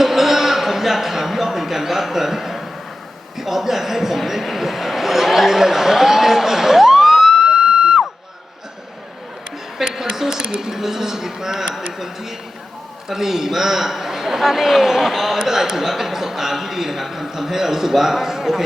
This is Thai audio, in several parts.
ทุกเรื่อง ผมอยากถามพี่ออฟเหมือนกันว่าแต่พี่ออฟอยากให้ผมเล่นเป็นยืนเลยเหรอเป็นคนสู้ชีวิตทุกคือเรื่สู้ชีวิตมาก เป็นคนที่ตะหนีมากตอนนี้ก็ไม่เป็นไรถือว่าเป็นประสบการณ์ที่ดีนะครับทำทำให้เรารู้สึกว่าโอเค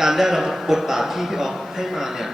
การได้รับบทบาทที่พี่ออฟให้มาเนี่ย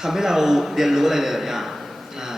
ทำให้เราเรียนรู้อะไรหลายอย่างใช่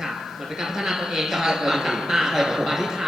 ค่ะเหมือนเป็นการพัฒนาตัวเองกับบทบาทต่างๆใช่กับบทบาทที่ท้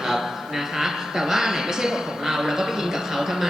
ครัเนาะบนะคะ แต่ว่าอันไหนไม่ใช่บทของเราเราก็ไปอินกับเขาทำไม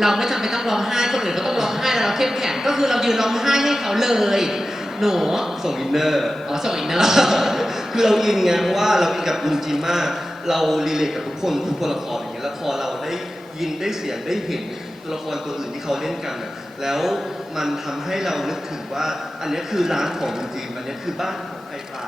เราไม่จำเป็นต้องร้องไห้คนอื่นก็ต้องร้องไห้แล้วเราเข้มแข็งก็คือเรายืนร้องไห้ให้เขาเลยหนูส่งอินเนอร์อ๋อส่งอินเนอร์คือเราอินไงเพราะว่าเราอินกับลุงจินมาก เรารีเลทกับทุกคนทุกตัวละครอย่างเงี้ยแล้วพอเราได้ยินได้เสียงได้เห็นตัวละครตัวอื่นที่เขาเล่นกันอะแล้วมันทำให้เรานึกถึงว่า อันเนี้ยคือร้านของลุงจินอันเนี้ยคือบ้านของไอปลา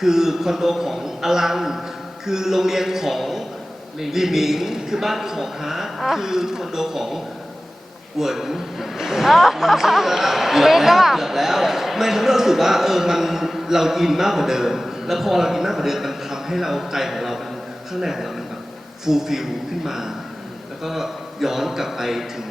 คือคอนโดของอลัง คือโรงเรียนของลีลีหมิง คือบ้านของฮาร์ดคือคอนโดของเหวินอ๋อเกือบมีก็แบบเกือบแล้วไม่ทำให้เรารู้สึกว่าเออมันเราอินมากกว่าเดิม แล้วพอเราอินมากกว่าเดิมมันทำให้เราใจของเรามันข้างในของเรามันแบบฟูลฟิลขึ้นมา แล้วก็ย้อนกลับไปถึง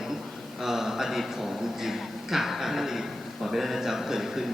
เอ่ออดีตของคุณจิมค่ะอะอดีตขอไม่ได้นะจ๊ะเกิดอะไรขึ้น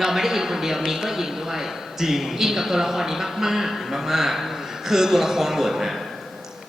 เราไม่ได้อินคนเดียวมีก็อินด้วย จริงอินกับตัวละครนี้มากมากมากๆ คือตัวละครเวิร์ดเนี่ย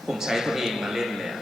ผมใช้ตัวเองมาเล่นเลยอะ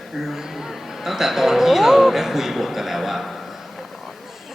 ๆตั้งแต่ตอนที่เราได้คุยบทกันแล้วอะ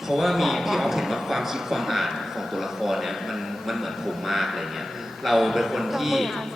เพราะว่ามีพี่ออฟเห็นว่าความคิดความอ่านของตัวละครเนี่ยมันมันเหมือนผมมากอะไรเงี้ยเราเป็นคนที่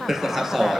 เป็นคนซับซ้อน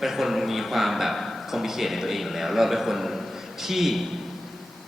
เป็นคนมีความแบบคอมพิเคทในตัวเองอยู่แล้ว เราเป็นคนที่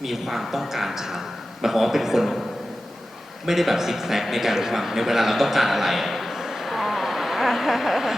มีความต้องการชัดหมายความว่าเป็นคน ไม่ได้แบบซิกแซกในการฟังในเวลาเราต้องการอะไรอะ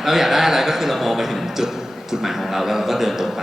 เราอยากได้อะไรก็คือเรามองไปถึงจุดจุดหมายของเราแล้วเราก็เดินตรงไป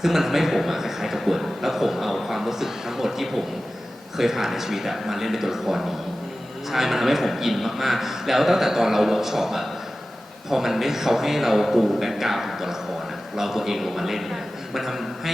ซึ่งมันทำให้ผมอะคล้ายๆกับเวิร์ดแล้วผมเอาความรู้สึกทั้งหมดที่ผมเคยผ่านในชีวิตอะมาเล่นเป็นตัวละครนี้ ใช่ มันทำให้ผมอินมากๆ แล้วตั้งแต่ตอนเราเวิร์กช็อปอะพอมันไม่เขาให้เราปูแบ็กกราวด์ของตัวละครอะเราตัวเองลงมาเล่นเนี่ยมันทำให้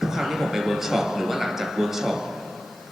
ทุกครั้งที่ผมไปเวิร์กช็อปหรือว่าหลังจากเวิร์กช็อป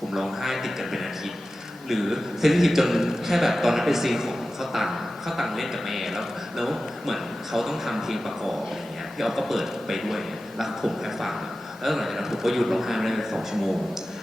ผมร้องไห้ติดกันเป็นอาทิตย์ หรือเซนซิทีฟจนแค่แบบตอนนั้นเป็นซีนของข้าวตังข้าวตังเล่นกับแม่แล้ว แล้วเหมือนเขาต้องทำเพลงประกอบอะไรเงี้ยพี่ออฟก็เปิดไปด้วยแล้วผมแค่ฟังแล้วหลังจากนั้นผมก็หยุดร้องไห้ไปได้สองชั่วโมง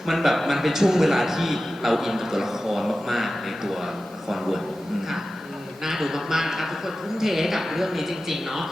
มันแบบมันเป็นช่วงเวลาที่เราอินกับตัวละครมากๆ ในตัวละครเวิร์ดค่ะน่าดูมากๆนะครับทุกคนทุ่มเทให้กับเรื่องนี้จริง ๆ เนาะ